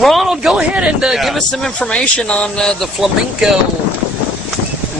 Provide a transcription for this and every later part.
Ronald, go ahead and uh, Yeah. give us some information on uh, the flamenco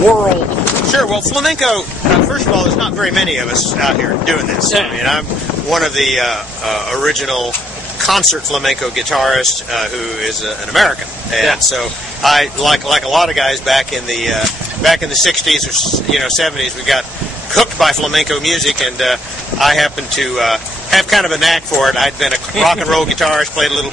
world. Sure. Well, flamenco. Uh, first of all, there's not very many of us out here doing this. Yeah. I mean, I'm one of the uh, uh, original concert flamenco guitarists uh, who is uh, an American, and Yeah. so I like like a lot of guys back in the uh, back in the '60s or you know '70s. We got hooked by flamenco music, and uh, I happened to uh, have kind of a knack for it. I'd been a rock and roll guitarist, played a little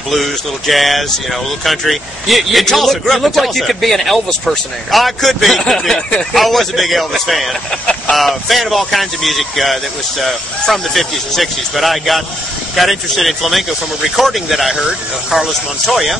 blues, a little jazz, you know, a little country. You, you, in you look, you look like you could be an Elvis personator. I could be, could be. I was a big Elvis fan. Uh, fan of all kinds of music uh, that was uh, from the 50s and 60s, but I got got interested in flamenco from a recording that I heard of Carlos Montoya.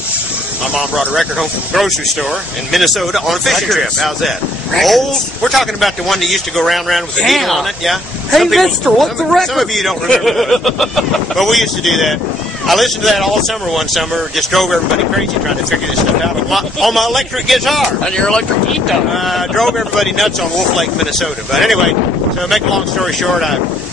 My mom brought a record home from the grocery store in Minnesota on a fishing Records. trip. How's that? Records. Old. We're talking about the one that used to go round round with the Yeah. needle on it. Yeah. Hey, Some people- mister, what's some, the Some of you don't remember that. but we used to do that. I listened to that all summer one summer. Just drove everybody crazy trying to figure this stuff out on my, on my electric guitar On your electric guitar. uh, drove everybody nuts on Wolf Lake, Minnesota. But anyway, so to make a long story short, I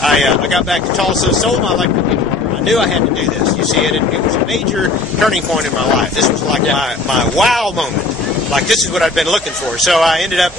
I, uh, I got back to Tulsa, sold my electric guitar. I knew I had to do this. You see, it, it was a major turning point in my life. This was like my, my wow moment. Like this is what I'd been looking for. So I ended up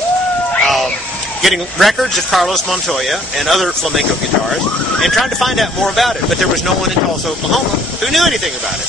um, getting records of Carlos Montoya and other flamenco guitars and trying to find out more about it. But there was no one in Tulsa, Oklahoma who knew anything about it.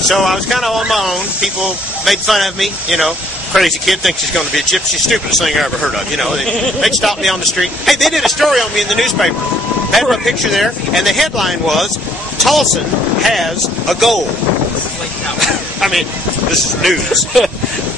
So I was kind of on my own. People made fun of me, you know. Crazy kid thinks he's going to be a gypsy. Stupidest thing I ever heard of, you know. They, they'd stop me on the street. Hey, they did a story on me in the newspaper. Had my picture there, and the headline was Tulsa has a goal. I mean, this is news.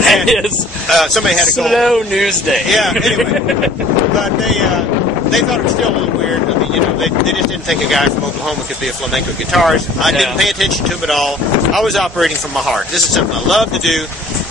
That is Uh, somebody had a goal. Snow News Day. Yeah, anyway. but they uh, they thought it was still a little weird. I mean, you know, they, they just didn't think a guy from Oklahoma could be a flamenco guitarist. I Yeah. didn't pay attention to him at all. I was operating from my heart. This is something I love to do.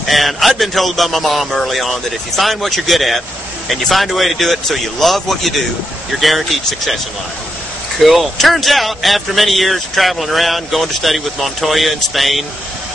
And I'd been told by my mom early on that if you find what you're good at and you find a way to do it so you love what you do, you're guaranteed success in life. Cool. Turns out, after many years of traveling around, going to study with Montoya in Spain,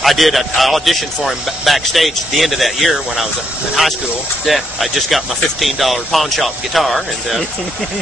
I did. I, I auditioned for him ba- backstage at the end of that year when I was in high school. Yeah. I just got my fifteen dollar pawn shop guitar and uh,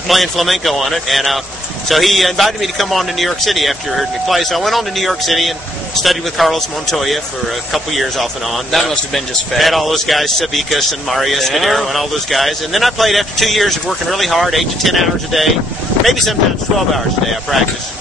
playing flamenco on it, and uh, so he invited me to come on to New York City after he heard me play. So I went on to New York City and studied with Carlos Montoya for a couple years off and on. That Uh, must have been just Had all those guys, Sabicas and Mario Yeah. Escudero and all those guys. And then I played after two years of working really hard, eight to ten hours a day, maybe sometimes 12 hours a day. I practiced.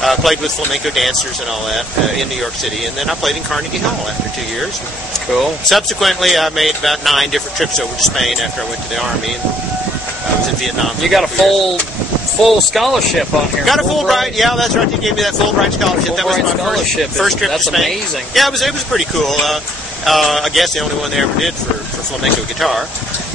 Uh, played with flamenco dancers and all that uh, in New York City. And then I played in Carnegie Hall after two years. Cool. Subsequently, I made about nine different trips over to Spain after I went to the Army. And I was in Vietnam. You got a couple years. full full scholarship on here. Got a Fulbright, yeah, that's right. They gave me that Fulbright scholarship. that was my scholarship. first, first trip That's to Spain. amazing. Yeah, it was it was pretty cool. Uh, uh, I guess the only one they ever did for, for flamenco guitar.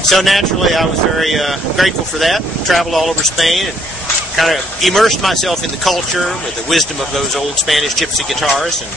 So naturally, I was very uh, grateful for that. Traveled all over Spain and kind of immersed myself in the culture with the wisdom of those old Spanish gypsy guitars, and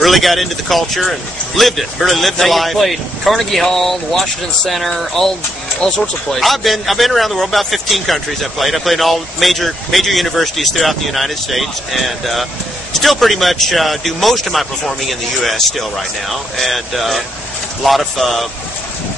really got into the culture and lived it. Really lived Now the you life. played Carnegie Hall, the Washington Center, all all sorts of places. I've been I've been around the world, about 15 countries. I played. I played in all major major universities throughout the United States, and uh, still pretty much uh, do most of my performing in the U.S. still right now, and uh, a lot of.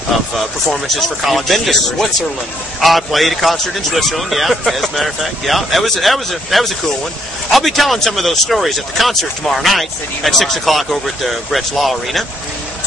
Of uh, performances for college. You've been to. Switzerland. I played a concert in Switzerland. Yeah, as a matter of fact, yeah, that was a, that was a that was a cool one. I'll be telling some of those stories at the concert tomorrow night at six o'clock over at the Gretz Law Arena.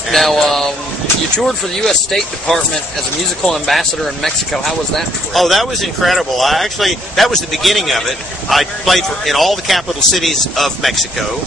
And, Now, uh, um, you toured for the U.S. State Department as a musical ambassador in Mexico. How was that? Oh, that was incredible. I actually, that was the beginning of it. I played for, in all the capital cities of Mexico,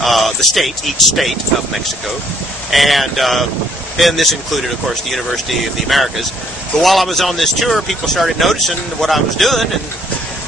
uh, the states, each state of Mexico, and uh, and this included, of course, the University of the Americas. But while I was on this tour, people started noticing what I was doing, and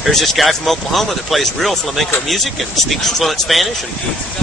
there's this guy from Oklahoma that plays real flamenco music and speaks fluent Spanish, and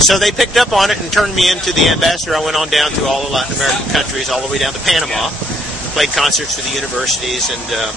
so they picked up on it and turned me into the ambassador. I went on down to all the Latin American countries, all the way down to Panama, played concerts for the universities, and uh,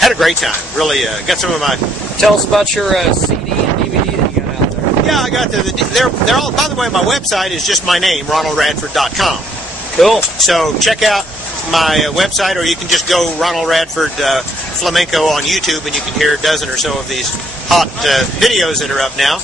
had a great time. Really, uh, got some of my. Tell us about your uh, CD and DVD that you got out there. Yeah, I got the they're they're all. By the way, my website is just my name, RonaldRadford.com. Cool. So check out my uh, website, or you can just go Ronald Radford uh, Flamenco on YouTube, and you can hear a dozen or so of these hot uh, videos that are up now.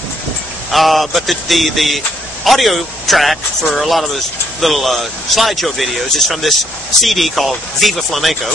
Uh, but the, the the audio track for a lot of those little uh, slideshow videos is from this CD called Viva Flamenco,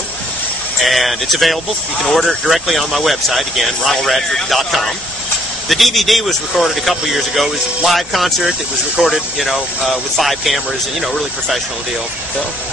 and it's available. You can order it directly on my website again, RonaldRadford.com. the DVD was recorded a couple years ago. It was a live concert. It was recorded, you know, uh, with five cameras and you know, really professional deal.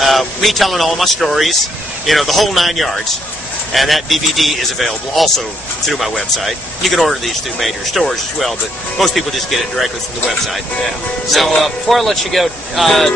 Uh, me telling all my stories, you know, the whole nine yards. And that DVD is available also through my website. You can order these through major stores as well, but most people just get it directly from the website. Yeah. So now, uh, before I let you go, uh,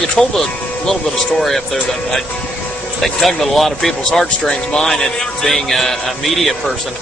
you told a little bit of story up there that I think tugged at a lot of people's heartstrings. Mine, at being a, a media person,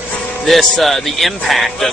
this uh, the impact of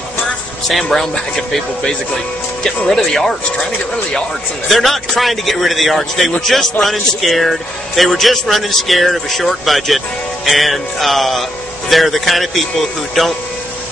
Sam Brownback and people basically getting rid of the arts, trying to get rid of the arts. They're not trying to get rid of the arts. They were just running scared. They were just running scared of a short budget, and uh, they're the kind of people who don't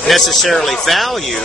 necessarily value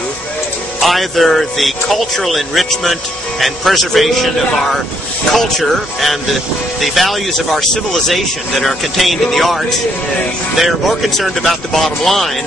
either the cultural enrichment and preservation of our culture and the, the values of our civilization that are contained in the arts. They're more concerned about the bottom line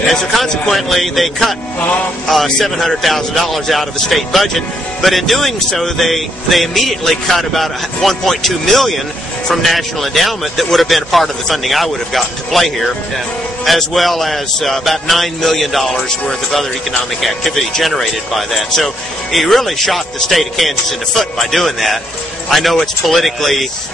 and so consequently, they cut uh, $700,000 out of the state budget. But in doing so, they, they immediately cut about 1.2 million from National Endowment that would have been a part of the funding I would have gotten to play here, yeah. As well as uh, about $9 million worth of other economic activity generated by that. So he really shot the state of Kansas in the foot by doing that. I know it's politically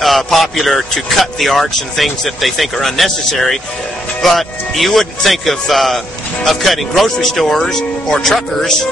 uh, popular to cut the arts and things that they think are unnecessary, but you wouldn't think of uh, of cutting grocery stores or truckers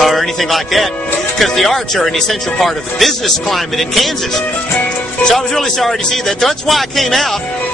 or anything like that because the arts are an essential part of the business climate in Kansas. So I was really sorry to see that. That's why I came out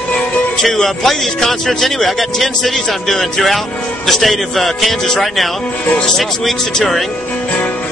to uh, play these concerts anyway. I got 10 cities I'm doing throughout the state of uh, Kansas right now, six weeks of touring.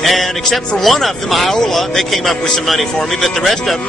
And except for one of them, Iola, they came up with some money for me, but the rest of them,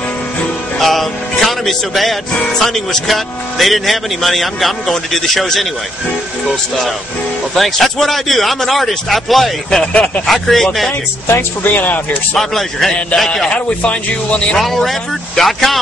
uh, economy's so bad, funding was cut, they didn't have any money. I'm, I'm going to do the shows anyway. Cool stuff. So, well, thanks. That's what I do. I'm an artist. I play. I create well, magic. Thanks, thanks for being out here, sir. My pleasure. Hey, and uh, how do we find you on the internet? RonaldRadford.com.